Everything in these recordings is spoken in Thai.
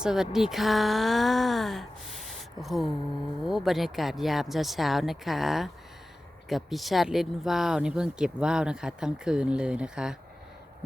สวัสดีค่ะ โอ้โห บรรยากาศยามเช้าๆนะคะ กับพิชาติเล่นว่าวนี่เพิ่งเก็บว่าวนะคะ ทั้งคืนเลยนะคะ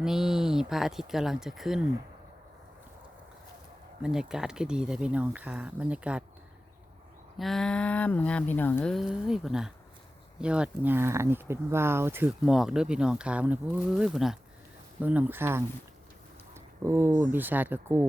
นี่พระอาทิตย์กำลังจะขึ้น บรรยากาศก็ดีแต่พี่น้องค่ะ บรรยากาศงามงามพี่น้องเอ้ยพุ่นนะยอดหญ้าอันนี้เป็นว่าวถือหมอกด้วยพี่น้องค่ะพุ่นนะเอ้ยพุ่นนะเบื้องน้ำข้างโอ้พิชาติก็กู้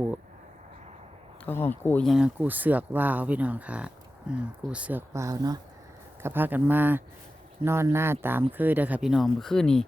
ก็ของกูยังกูเสือกวาวพี่น้องค่ะ อืมกูเสือกวาวเนาะก็พากันมานอนหน้าตามเคยเด้อค่ะพี่น้องเมื่อคืนนี่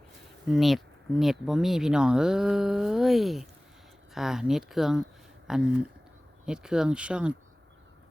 เน็ตเน็ตบ่มีพี่น้องเอ้ยค่ะเน็ตเครื่องอันเน็ตเครื่องช่อง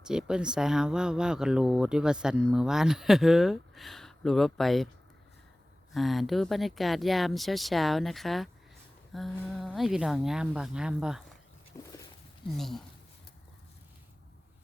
เจเปิ้ลสายหาว่าว่ากันโหลดด้วยว่าสันมือวานหลุดว่าไป อ่า ดูบรรยากาศยามเช้าๆนะคะเอ้ยพี่น้องงามบ่งามบ่นี่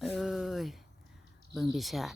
เอ้ย เบิ่งพิชาต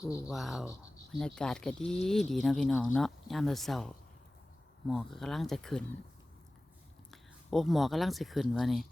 กูว้าวบรรยากาศก็ดีดีนะพี่น้องเนาะยามเช้าๆหมอกก็กำลังจะขึ้น โอ้หมอกกำลังจะขึ้นวะนี่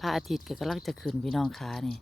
พระอาทิตย์ก็กำลังจะขึ้นพี่น้องขานี่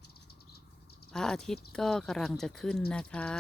พระอาทิตย์ก็กำลังจะขึ้นนะคะ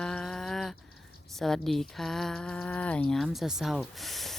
สวัสดีค่ะยามเช้า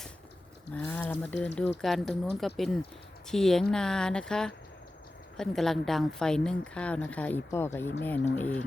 ๆมาเรามาเดินดูกันตรงนู้นก็เป็นเถียงนานะคะ เพื่อนกำลังดังไฟนึ่งข้าวนะคะ อีพ่อกับอีแม่หนูเอง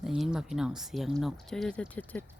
ได้ยินมาพี่น้องเสียงนกจุดจุดจุดจุด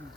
จุด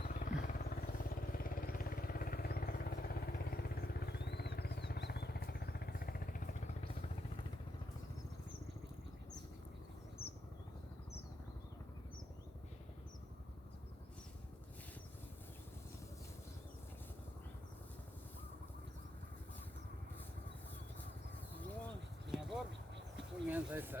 เนี่ยบ่ บ่แม่นใส่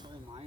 ใส่ใบไม้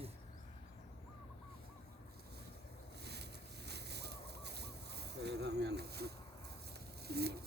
เออถ้าแม่นกินหมด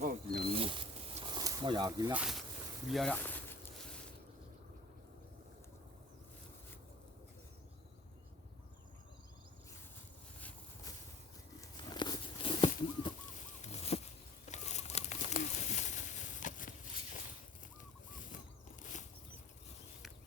บ่กินหยังบ่บ่อยากกินละเบียร์ละ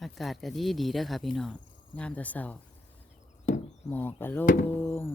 อากาศก็ดีดีด้ค่ะพี่น้องงามต่เช้าหมอกก็ลง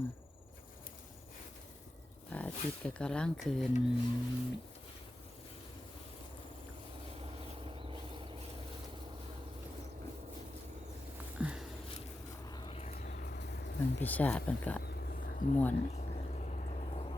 พระอาทิตย์ก็กำลังขึ้นมันพิชาติมันก็ม่วน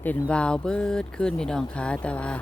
เป็นวาวเบิดขึ้นพี่น้องคะแต่ว่า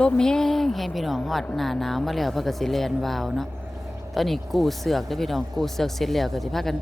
ลมแห้งแห้งพี่น้องฮอดหนาหนาวมาแล้วเพนก็สิแลนวาวเนาะ ตอนนี้กูเสือกเด้อพี่น้องกูเสือกเสร็จแล้วก็สิพากัน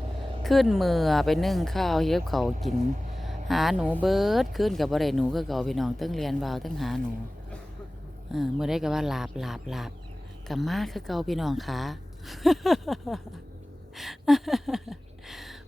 ขึ้นมือไปนึ่งข้าวเฮ็ดกับเขากิน หาหนูเบิดขึ้นกับบ่ได้หนูคือเก่าพี่น้องตั้งเรียนวาวตั้งหาหนูเออมื้อได้ก็ว่าหลาบหลาบหลาบกับมาคือเก่าพี่น้องค่ะ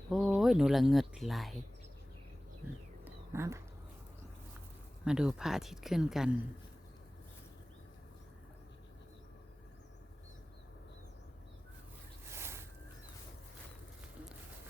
โอ้ยหนูละเงิดไหลมาดูพระอาทิตย์ขึ้นกัน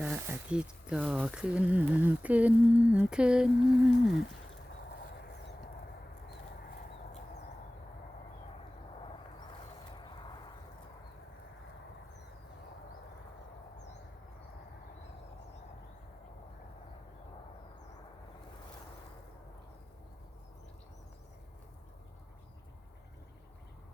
ระอาทิตย์ก็ขึ้นขึ้นขึ้น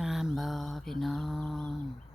งามบ่พี่น้อง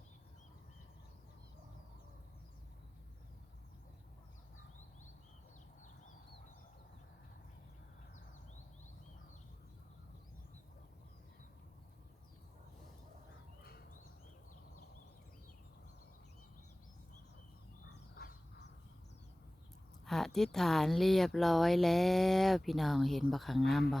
อธิษฐานเรียบร้อยแล้ว พี่น้องเห็นบ่ขังงามบ่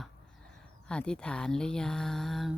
อธิษฐานหรือยัง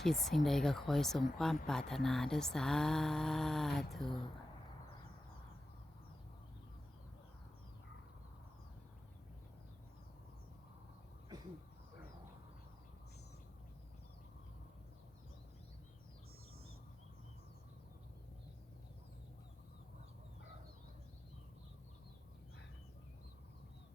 คิดสิ่งใดก็คอยสมความปรารถนาด้อสาธุ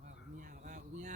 ว่ากูเมียว่ากูเมีย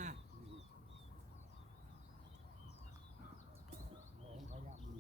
โอ้ยเขาอยากมี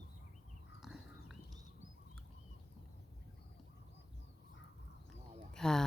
ค่ะ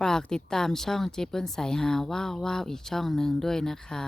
ฝากติดตามช่องเจเปิลสายหาว้าวว้าวอีกช่องหนึ่งด้วยนะคะ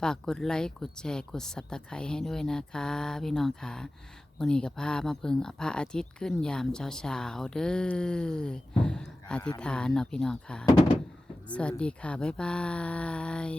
ฝากกดไลค์กดแชร์กดสับตะไคร้ให้ด้วยนะคะ พี่น้องค่ะวันนี้กับพามาเพึงพระอาทิตย์ขึ้นยามเช้าเช้าๆเด้ออธิษฐานเนาะพี่น้องค่ะ สวัสดีค่ะ บ๊ายบาย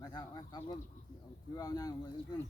มาครับมาขับรถเอาคือเอาย่างมาขึ้น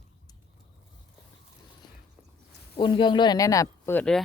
อุ่นเครื่องด้วยแน่น่ะเปิดเลย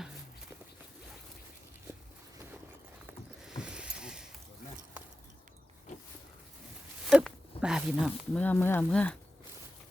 อึ๊บมาพี่น้องเมื่อเมื่อเมื่อ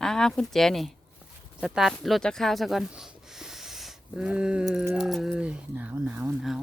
อ้าวคุณแจนี่ สตาร์ทรถจะข้าวซะก่อนเอ้ยหนาวหนาวหนาว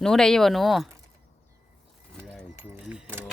หนูได้อยี่บ่หนูแรงตัวนี่ตัว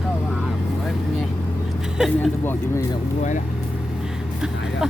เข้ามาหาผมไว้เป็นไงเป็นไงจะบอกจะไม่เราไว้แล้วหายแล้ว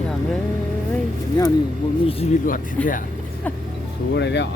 หยองเอ้ยเนี่ยนี่บ่มีชีวิตรอดเนี่ยสู้อะไรแล้ว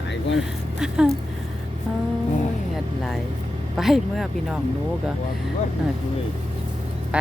ตายก่อน อ้ยเฮ็ดไหลไปเมื่อพี่น้องหนูก็ว่าผมว่าเลยไป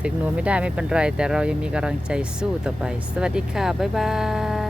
ถึงหนูไม่ได้ไม่เป็นไร แต่เรายังมีกำลังใจสู้ต่อไป สวัสดีค่ะ บ๊ายบา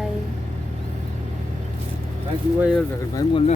ยไปช่วยกันไปหมดเลย